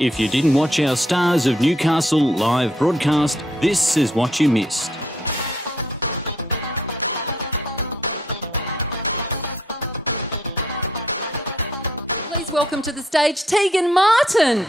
If you didn't watch our Stars of Newcastle live broadcast, this is what you missed. Please welcome to the stage Tegan Martin.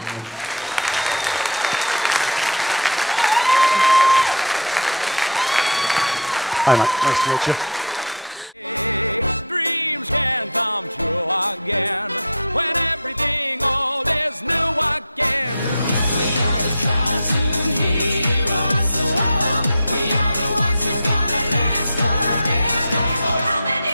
Hi, mate. Nice to meet you.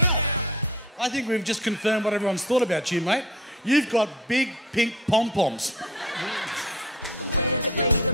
Well, I think we've just confirmed what everyone's thought about you, mate. You've got big pink pom poms.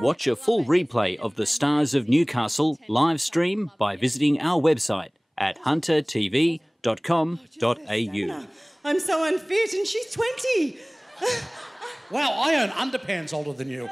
Watch a full replay of the Stars of Newcastle live stream by visiting our website at huntertv.com.au. I'm so unfit, and she's 20. Wow, I own underpants older than you.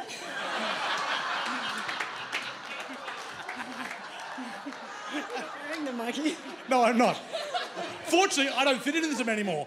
Bring the monkey. No, I'm not. Fortunately, I don't fit into them anymore.